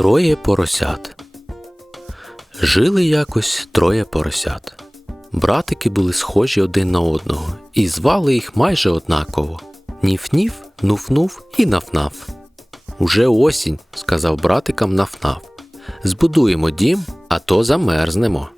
Троє поросят. Жили якось троє поросят. Братики були схожі один на одного, і звали їх майже однаково: Ніф-ніф, нуф-нуф і наф-наф. Уже осінь, сказав братикам наф-наф. Збудуємо дім, а то замерзнемо.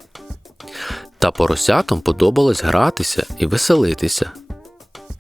Та поросятам подобалось гратися і веселитися.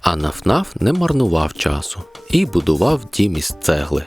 А наф-наф не марнував часу і будував дім із цегли.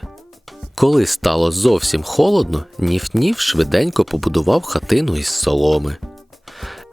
Коли стало зовсім холодно, Ніф-Ніф швиденько побудував хатину із соломи.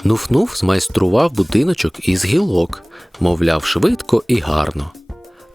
Нуф-Нуф змайстрував будиночок із гілок, мовляв, швидко і гарно.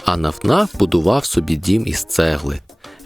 А Наф-Наф будував собі дім із цегли.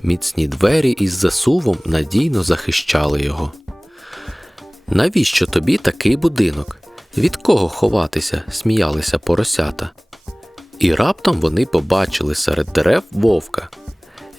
Міцні двері із засувом надійно захищали його. Навіщо тобі такий будинок? Від кого ховатися? сміялися поросята. І раптом вони побачили серед дерев вовка.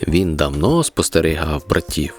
Він давно спостерігав братів.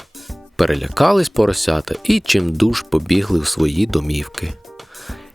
Перелякались поросята і чимдуж побігли в свої домівки.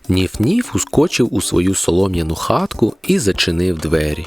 Ніф-ніф ускочив у свою солом'яну хатку і зачинив двері.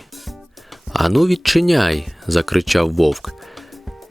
Ану, відчиняй. закричав вовк.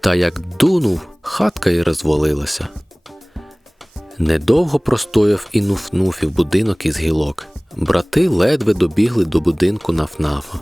Та як дунув, хатка й розвалилася. Недовго простояв і нуф-нуфів будинок із гілок. Брати ледве добігли до будинку нафнафа.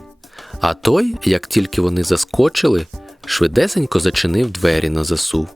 А той, як тільки вони заскочили, швидесенько зачинив двері на засув.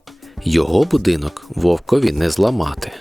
Його будинок вовкові не зламати.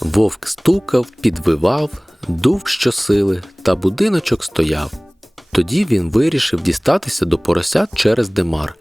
Вовк стукав, підвивав, дув щосили, та будиночок стояв. Тоді він вирішив дістатися до поросят через димар.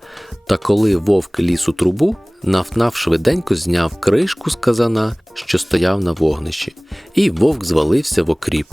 Та коли вовк ліз у трубу, нафнаф швиденько зняв кришку з казана, що стояв на вогнищі, і вовк звалився в окріп.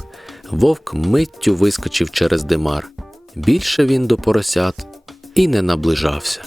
Вовк миттю вискочив через димар. Більше він до поросят і не наближався.